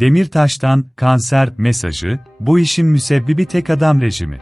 Demirtaş'tan kanser mesajı, bu işin müsebbibi tek adam rejimi.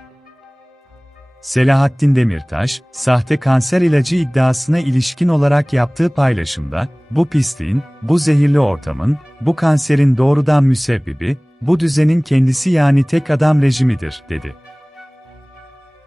Selahattin Demirtaş, sahte kanser ilacı iddiasına ilişkin olarak yaptığı paylaşımda, bu pisliğin, bu zehirli ortamın, bu kanserin doğrudan müsebbibi, bu düzenin kendisi yani tek adam rejimidir, dedi.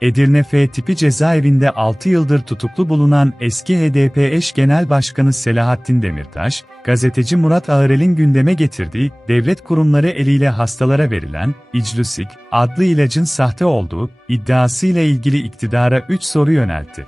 Edirne F tipi cezaevinde 6 yıldır tutuklu bulunan eski HDP eş genel başkanı Selahattin Demirtaş, gazeteci Murat Ağırel'in gündeme getirdiği, devlet kurumları eliyle hastalara verilen, İclusik, adlı ilacın sahte olduğu, iddiasıyla ilgili iktidara 3 soru yöneltti.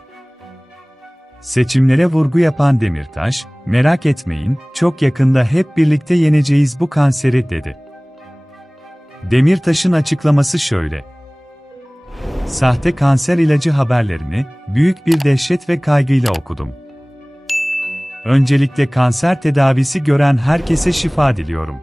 Seçimlere vurgu yapan Demirtaş, merak etmeyin, çok yakında hep birlikte yeneceğiz bu kanseri, dedi. Demirtaş'ın açıklaması şöyle. Sahte kanser ilacı haberlerini büyük bir dehşet ve kaygıyla okudum. Öncelikle kanser tedavisi gören herkese şifa diliyorum.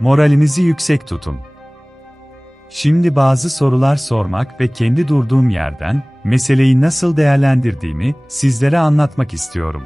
Moralinizi yüksek tutun. Şimdi bazı sorular sormak ve kendi durduğum yerden meseleyi nasıl değerlendirdiğimi sizlere anlatmak istiyorum.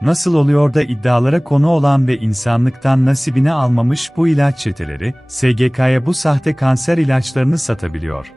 Nasıl oluyor da iddialara konu olan ve insanlıktan nasibini almamış bu ilaç çeteleri, SGK'ya bu sahte kanser ilaçlarını satabiliyor?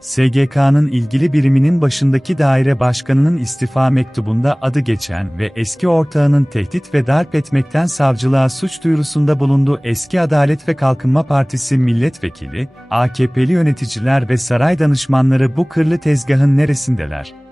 SGK'nın ilgili biriminin başındaki daire başkanının istifa mektubunda adı geçen ve eski ortağının tehdit ve darp etmekten savcılığa suç duyurusunda bulunduğu eski Adalet ve Kalkınma Partisi milletvekili, AKP'li yöneticiler ve saray danışmanları bu kırlı tezgahın neresindeler?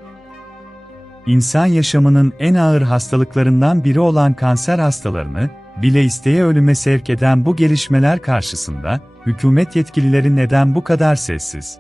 İnsan yaşamının en ağır hastalıklarından biri olan kanser hastalarını, bile isteye ölüme sevk eden bu gelişmeler karşısında, hükümet yetkilileri neden bu kadar sessiz?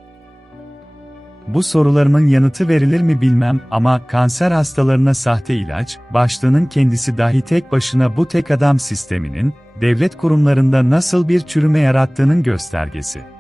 Bu sorularımın yanıtı verilir mi bilmem ama kanser hastalarına sahte ilaç, başlığının kendisi dahi tek başına bu tek adam sisteminin, devlet kurumlarında nasıl bir çürüme yarattığının göstergesi.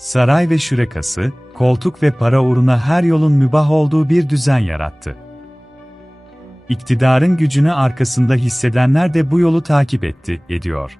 Saray ve şürekası, koltuk ve para uğruna her yolun mübah olduğu bir düzen yarattı. İktidarın gücünü arkasında hissedenler de bu yolu takip etti, ediyor.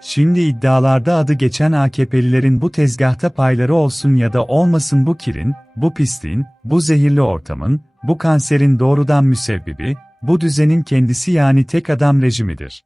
Şimdi iddialarda adı geçen AKP'lilerin bu tezgahta payları olsun ya da olmasın bu kirin, bu pisliğin, bu zehirli ortamın, bu kanserin doğrudan müsebbibi, bu düzenin kendisi yani tek adam rejimidir.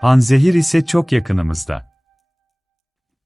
Panzehir ise çok yakınımızda.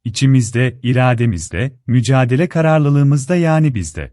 İçimizde, irademizde, mücadele kararlılığımızda yani bizde.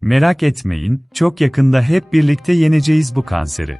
Merak etmeyin, çok yakında hep birlikte yeneceğiz bu kanseri.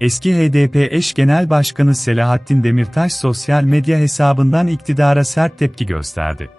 Eski HDP eş genel başkanı Selahattin Demirtaş sosyal medya hesabından iktidara sert tepki gösterdi.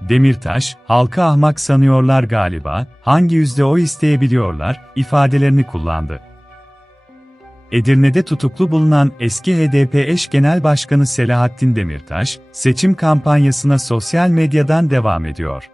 Demirtaş, halka ahmak sanıyorlar galiba, hangi yüzde o isteyebiliyorlar, ifadelerini kullandı. Edirne'de tutuklu bulunan eski HDP eş genel başkanı Selahattin Demirtaş, seçim kampanyasına sosyal medyadan devam ediyor.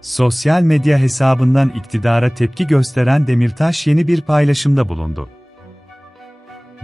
Sosyal medya hesabından iktidara tepki gösteren Demirtaş yeni bir paylaşımda bulundu.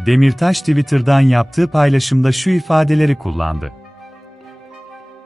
Demirtaş Twitter'dan yaptığı paylaşımda şu ifadeleri kullandı.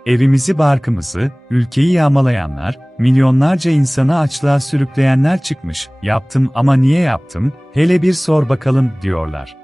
Evimizi barkımızı, ülkeyi yağmalayanlar, milyonlarca insanı açlığa sürükleyenler çıkmış, yaptım ama niye yaptım, hele bir sor bakalım, diyorlar.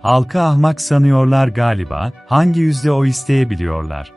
Halkı ahmak sanıyorlar galiba, hangi yüzde o isteyebiliyorlar.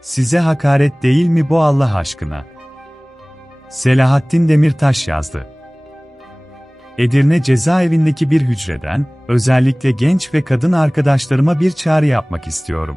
Size hakaret değil mi bu Allah aşkına? Selahattin Demirtaş yazdı. Edirne cezaevindeki bir hücreden, özellikle genç ve kadın arkadaşlarıma bir çağrı yapmak istiyorum.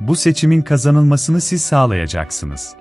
Bu seçimin kazanılmasını siz sağlayacaksınız.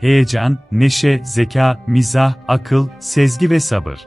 Heyecan, neşe, zeka, mizah, akıl, sezgi ve sabır.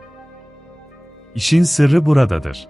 İşin sırrı buradadır.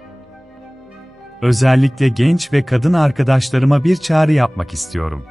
Özellikle genç ve kadın arkadaşlarıma bir çağrı yapmak istiyorum.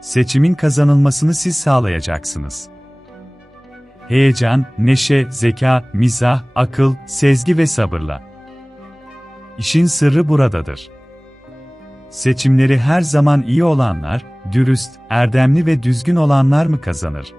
Seçimin kazanılmasını siz sağlayacaksınız. Heyecan, neşe, zeka, mizah, akıl, sezgi ve sabırla. İşin sırrı buradadır. Seçimleri her zaman iyi olanlar, dürüst, erdemli ve düzgün olanlar mı kazanır?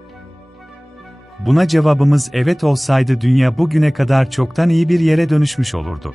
Buna cevabımız evet olsaydı dünya bugüne kadar çoktan iyi bir yere dönüşmüş olurdu.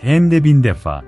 Hem de bin defa.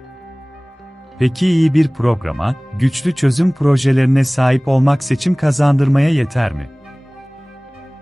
Peki iyi bir programa, güçlü çözüm projelerine sahip olmak seçim kazandırmaya yeter mi?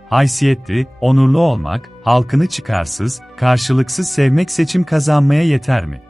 Haysiyetli, onurlu olmak, halkını çıkarsız, karşılıksız sevmek seçim kazanmaya yeter mi?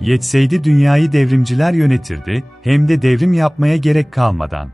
Yetseydi dünyayı devrimciler yönetirdi, hem de devrim yapmaya gerek kalmadan.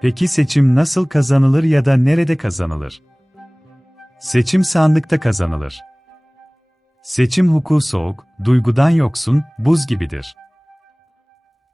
Peki seçim nasıl kazanılır ya da nerede kazanılır? Seçim sandıkta kazanılır. Seçim hukuku soğuk, duygudan yoksun, buz gibidir.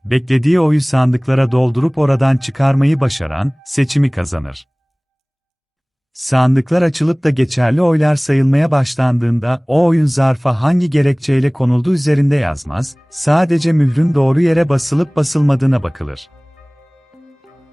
Beklediği oyu sandıklara doldurup oradan çıkarmayı başaran, seçimi kazanır. Sandıklar açılıp da geçerli oylar sayılmaya başlandığında o oyun zarfa hangi gerekçeyle konulduğu üzerinde yazmaz, sadece mührün doğru yere basılıp basılmadığına bakılır.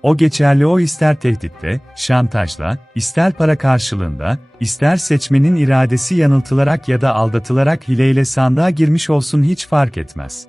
O geçerli oy ister tehditle, şantajla, ister para karşılığında, ister seçmenin iradesi yanıltılarak ya da aldatılarak hileyle sandığa girmiş olsun hiç fark etmez.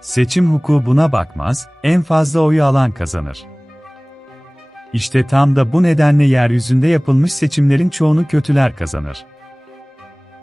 Seçim hukuku buna bakmaz, en fazla oyu alan kazanır. İşte tam da bu nedenle yeryüzünde yapılmış seçimlerin çoğunu kötüler kazanır.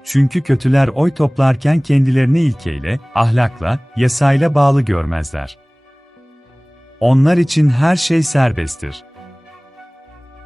Çünkü kötüler oy toplarken kendilerini ilkeyle, ahlakla, yasayla bağlı görmezler. Onlar için her şey serbesttir.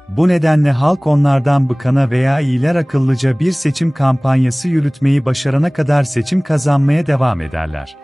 Bu nedenle halk onlardan bıkana veya iyiler akıllıca bir seçim kampanyası yürütmeyi başarana kadar seçim kazanmaya devam ederler.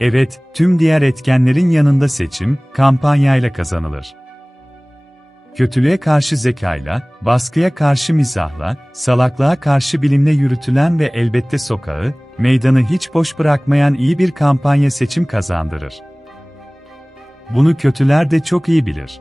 Evet, tüm diğer etkenlerin yanında seçim, kampanyayla kazanılır. Kötülüğe karşı zekayla, baskıya karşı mizahla, salaklığa karşı bilimle yürütülen ve elbette sokağı, meydanı hiç boş bırakmayan iyi bir kampanya seçim kazandırır. Bunu kötüler de çok iyi bilir.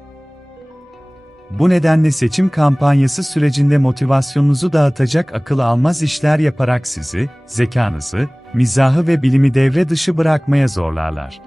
Bu nedenle seçim kampanyası sürecinde motivasyonunuzu dağıtacak akıl almaz işler yaparak sizi, zekanızı, mizahı ve bilimi devre dışı bırakmaya zorlarlar.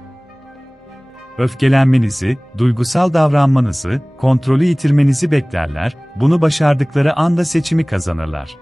Öfkelenmenizi, duygusal davranmanızı, kontrolü yitirmenizi beklerler, bunu başardıkları anda seçimi kazanırlar.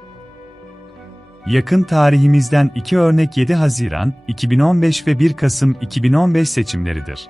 Yakın tarihimizden iki örnek 7 Haziran 2015 ve 1 Kasım 2015 seçimleridir.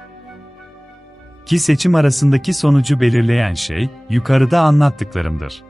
Ki seçim arasındaki sonucu belirleyen şey, yukarıda anlattıklarımdır.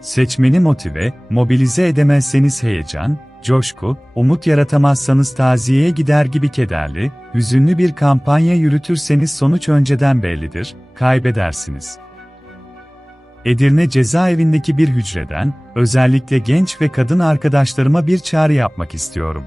Seçmeni motive, mobilize edemezseniz heyecan, coşku, umut yaratamazsanız taziyeye gider gibi kederli, hüzünlü bir kampanya yürütürseniz sonuç önceden bellidir, kaybedersiniz. Edirne cezaevindeki bir hücreden, özellikle genç ve kadın arkadaşlarıma bir çağrı yapmak istiyorum.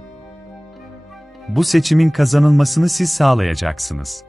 Bu seçimin kazanılmasını siz sağlayacaksınız.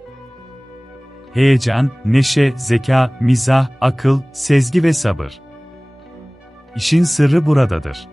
Heyecan, neşe, zeka, mizah, akıl, sezgi ve sabır. İşin sırrı buradadır.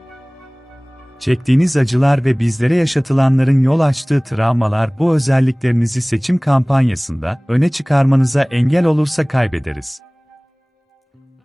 Çektiğiniz acılar ve bizlere yaşatılanların yol açtığı travmalar bu özelliklerinizi seçim kampanyasında öne çıkarmanıza engel olursa kaybederiz.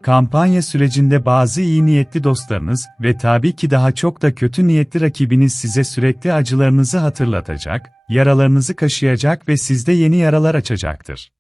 Kampanya sürecinde bazı iyi niyetli dostlarınız ve tabii ki daha çok da kötü niyetli rakibiniz size sürekli acılarınızı hatırlatacak, yaralarınızı kaşıyacak ve sizde yeni yaralar açacaktır.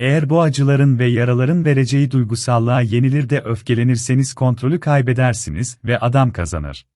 Eğer bu acıların ve yaraların vereceği duygusallığa yenilir de öfkelenirseniz kontrolü kaybedersiniz ve adam kazanır.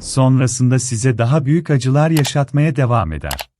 Sonrasında size daha büyük acılar yaşatmaya devam eder.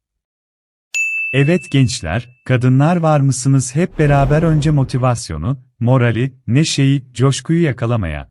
Evet gençler, kadınlar var mısınız hep beraber önce motivasyonu, morali, neşeyi, coşkuyu yakalamaya.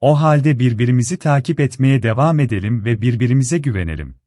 O halde birbirimizi takip etmeye devam edelim ve birbirimize güvenelim.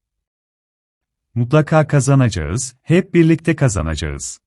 Mutlaka kazanacağız, hep birlikte kazanacağız.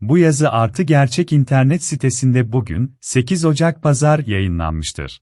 Bu yazı artı gerçek internet sitesinde bugün 8 Ocak Pazar yayınlanmıştır.